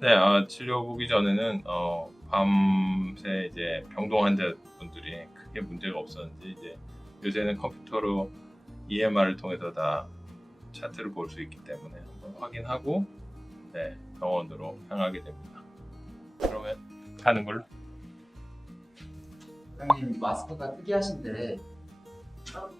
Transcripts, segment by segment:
네, 어, 치료 보기 전에는 어, 밤새 이제 병동 환자분들이 크게 문제가 없었는지 이제 요새는 컴퓨터로 EMR을 통해서 다 차트를 볼 수 있기 때문에 한번 확인하고 네, 병원으로 향하게 됩니다. 그러면 가는 걸로. 사장님 마스크가 특이하신데 따로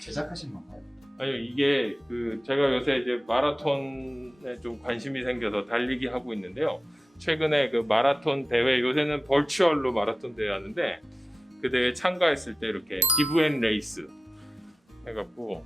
제작하신 건가요? 아니 이게 그 제가 요새 이제 마라톤에 좀 관심이 생겨서 달리기 하고 있는데요. 최근에 그 마라톤 대회 요새는 벌추얼로 마라톤 대회 하는데 그 대회 참가했을 때 이렇게 기브 앤 레이스 해갖고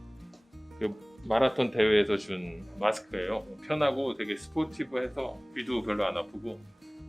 그 마라톤 대회에서 준 마스크예요. 편하고 되게 스포티브해서 귀도 별로 안 아프고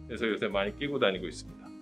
그래서 요새 많이 끼고 다니고 있습니다.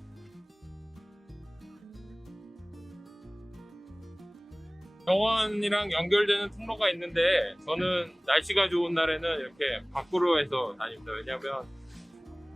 병원이랑 연결되는 통로가 있는데 저는 날씨가 좋은 날에는 이렇게 밖으로 해서 다닙니다. 왜냐하면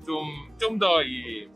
좀 좀 더 이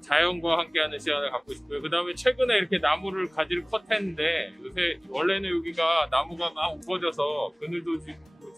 자연과 함께하는 시간을 갖고 싶고요. 그 다음에 최근에 이렇게 나무를 가지를 컷했는데 요새 원래는 여기가 나무가 막 우거져서 그늘도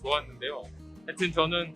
좋았는데요. 하여튼 저는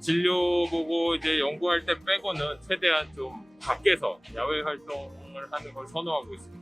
진료 보고 이제 연구할 때 빼고는 최대한 좀 밖에서 야외 활동을 하는 걸 선호하고 있습니다.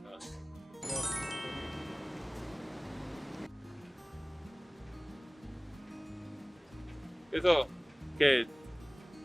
그래서 이렇게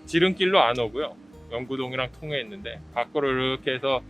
지름길로 안 오고요. 영구동이랑 통해 있는데 밖으로 이렇게 해서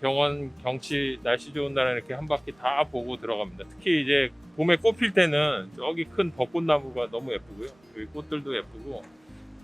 병원 경치 날씨 좋은 날에 이렇게 한 바퀴 다 보고 들어갑니다. 특히 이제 봄에 꽃필 때는 저기 큰 벚꽃나무가 너무 예쁘고요. 여기 꽃들도 예쁘고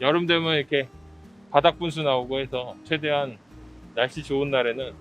여름 되면 이렇게 바닥 분수 나오고 해서 최대한 날씨 좋은 날에는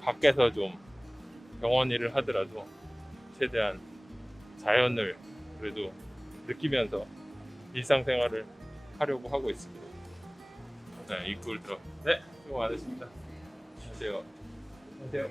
밖에서 좀 병원 일을 하더라도 최대한 자연을 그래도 느끼면서 일상생활을 하려고 하고 있습니다. 네, 입구를 들어. 네, 수고 많으십니다. 안녕하세요. 안녕하세요.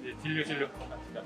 이제 진료 진료 갑시다.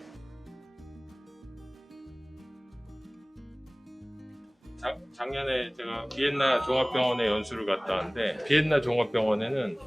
작, 작년에 제가 비엔나 종합병원에 연수를 갔다 왔는데 비엔나 종합병원에는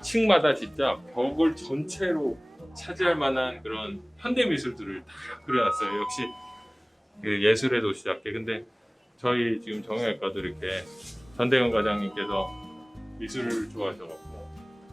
층마다 진짜 벽을 전체로 차지할 만한 그런 현대 미술들을 다 그려놨어요. 역시 그 예술의 도시답게. 근데 저희 지금 정형외과도 이렇게 전대현 과장님께서 미술을 좋아하셔갖고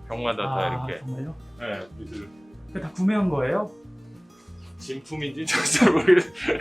병마다 다 이렇게 정말요? 네, 미술 그다 구매한 거예요? 진품인지 잘 모르겠어요.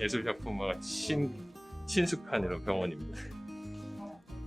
예술 작품과 친 친숙한 이런 병원입니다.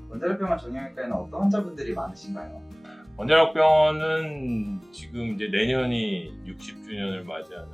원자력병원 정형외과에는 어떤 환자분들이 많으신가요? 원자력병원은 지금 이제 내년이 60주년을 맞이하는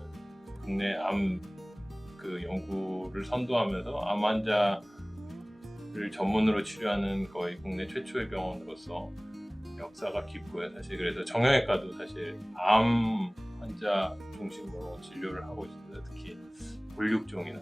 국내 암 그 연구를 선도하면서 암 환자를 전문으로 치료하는 거의 국내 최초의 병원으로서 역사가 깊고요. 사실 그래서 정형외과도 사실 암 환자 중심으로 진료를 하고 있습니다. 특히 골육종이나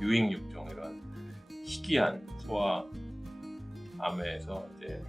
유익육종 이런 희귀한 소아 암에서 이제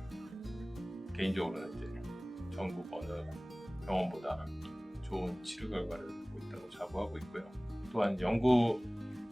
개인적으로는 이제 전국 어느 병원보다 좋은 치료 결과를 보고 있다고 자부하고 있고요. 또한 연구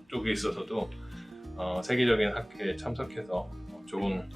쪽에 있어서도 어, 세계적인 학회에 참석해서 어, 좋은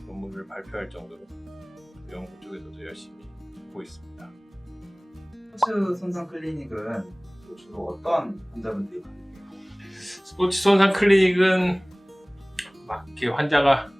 논문을 발표할 정도로 연구 쪽에서도 열심히 하고 있습니다. 스포츠 손상 클리닉은 또 주로 어떤 환자분들이 많으세요? 스포츠 손상 클리닉은 막 이렇게 환자가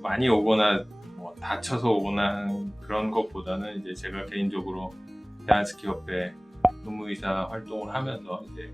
많이 오거나 뭐 다쳐서 오거나 그런 것보다는 이제 제가 개인적으로 대한스키협회 의무의사 활동을 하면서 이제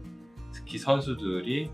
스키 선수들이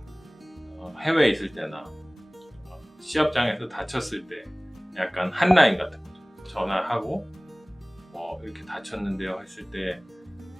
어, 해외에 있을 때나 어, 시합장에서 다쳤을 때 약간 한라인 같은 거 전화하고 뭐 이렇게 다쳤는데요 했을 때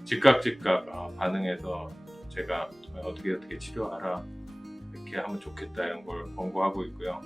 즉각 즉각 어, 반응해서 제가 어떻게 어떻게 치료하라 이렇게 하면 좋겠다 이런 걸 권고하고 있고요.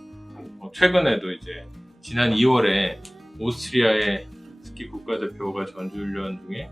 어, 최근에도 이제 지난 2월에 오스트리아의 스키 국가대표가 전주훈련 중에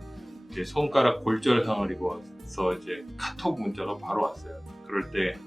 이제 손가락 골절상을 입어서 이제 카톡 문자가 바로 왔어요. 그럴 때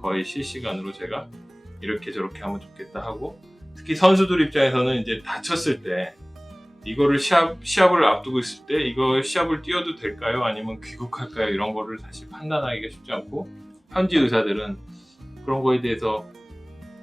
거의 실시간으로 제가 이렇게 저렇게 하면 좋겠다 하고 특히 선수들 입장에서는 이제 다쳤을 때 이거를 시합, 시합을 앞두고 있을 때 이거 시합을 뛰어도 될까요? 아니면 귀국할까요? 이런 거를 사실 판단하기가 쉽지 않고 현지 의사들은 그런 거에 대해서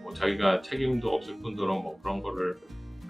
뭐 자기가 책임도 없을 뿐더러 뭐 그런 거를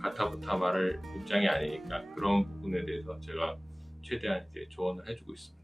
가타부타 말할 입장이 아니니까 그런 부분에 대해서 제가 최대한 이제 조언을 해주고 있습니다.